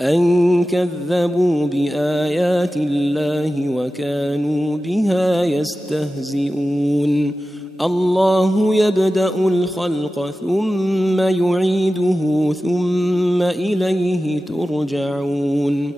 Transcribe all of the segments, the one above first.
أن كذبوا بآيات الله وكانوا بها يستهزئون. الله يبدأ الخلق ثم يعيده ثم إليه ترجعون.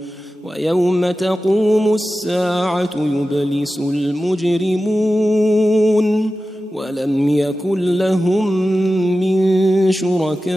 ويوم تقوم الساعة يبلس المجرمون. ولم يكن لهم من شركائهم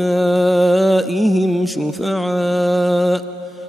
شفعاء.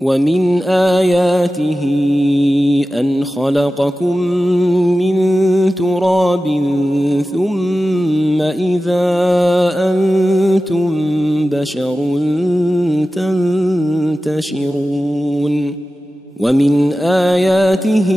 ومن اياته ان خلقكم من تراب ثم اذا أنتم بشر تنتشرون ومن اياته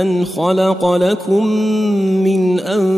ان خلق لكم من انفسكم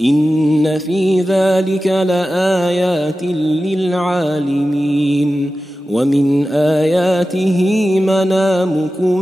إن في ذلك لآيات للعالمين ومن آياته منامكم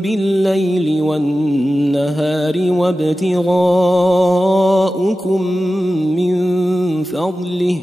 بالليل والنهار وابتغاؤكم من فضله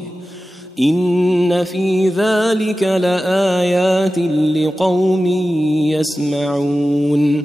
إن في ذلك لآيات لقوم يسمعون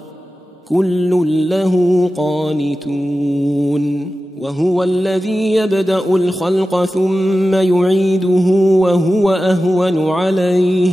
كل له قانتون وهو الذي يبدأ الخلق ثم يعيده وهو أهون عليه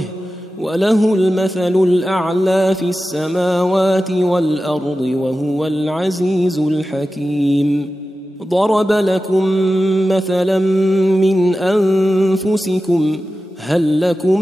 وله المثل الأعلى في السماوات والأرض وهو العزيز الحكيم. ضرب لكم مثلا من أنفسكم هل لكم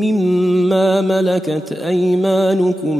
مما ملكت أيمانكم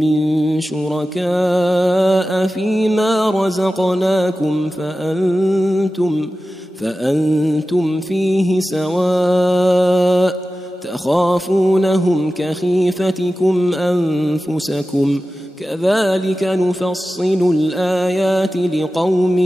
من شركاء فيما رزقناكم فأنتم فأنتم فيه سواء تخافونهم كخيفتكم أنفسكم كذلك نفصل الآيات لقوم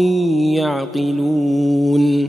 يعقلون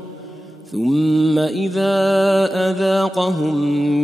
ثم إذا أذاقهم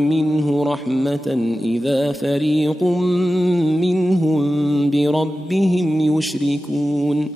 منه رحمة إذا فريق منهم بربهم يشركون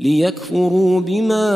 ليكفروا بما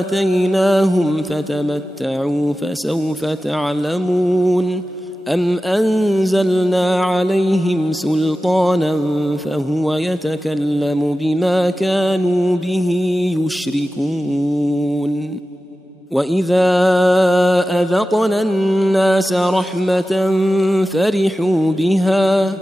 آتيناهم فتمتعوا فسوف تعلمون. أم أنزلنا عليهم سلطانا فهو يتكلم بما كانوا به يشركون. واذا اذقنا الناس رحمه فرحوا بها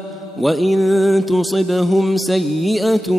وان تصبهم سيئه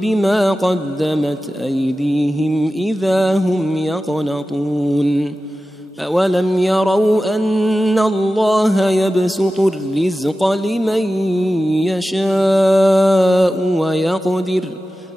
بما قدمت ايديهم اذا هم يقنطون اولم يروا ان الله يبسط الرزق لمن يشاء ويقدر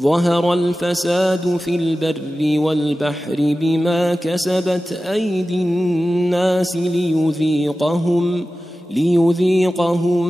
ظهر الفساد في البر والبحر بما كسبت أيدي الناس ليذيقهم ليذيقهم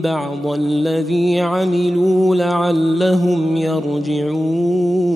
بعض الذي عملوا لعلهم يرجعون.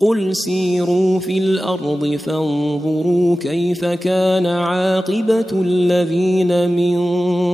قل سيروا في الأرض فانظروا كيف كان عاقبة الذين من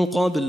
قبل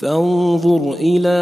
فانظر إلى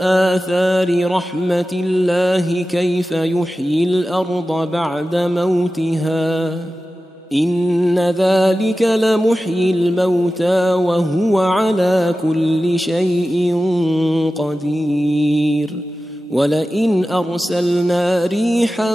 آثار رحمة الله كيف يحيي الأرض بعد موتها. إن ذلك لمحيي الموتى وهو على كل شيء قدير. ولئن أرسلنا ريحا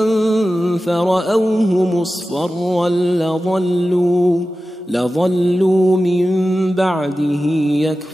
فرأوه مصفرا لظلوا لظلوا من بعده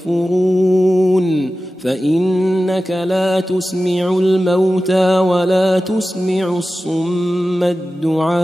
يكفرون. فإنك لا تسمع الموتى ولا تسمع الصم الدعاء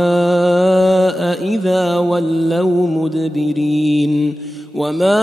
إذا ولوا مدبرين. وما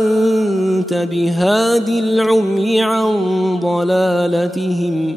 أنت بهاد العمي عن ضلالتهم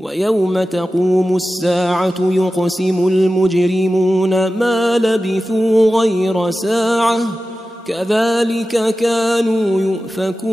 ويوم تقوم الساعة يقسم المجرمون ما لبثوا غير ساعة كذلك كانوا يؤفكون.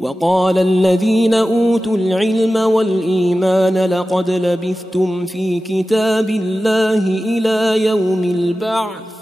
وقال الذين أوتوا العلم والإيمان لقد لبثتم في كتاب الله إلى يوم البعث.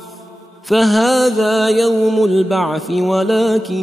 فهذا يوم البعث ولكنكم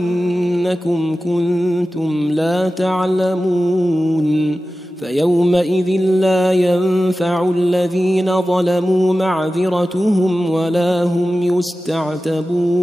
كنتم لا تعلمون فيومئذ لا ينفع الذين ظلموا معذرتهم ولا هم يستعتبون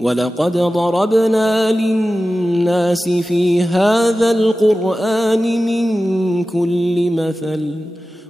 ولقد ضربنا للناس في هذا القرآن من كل مثل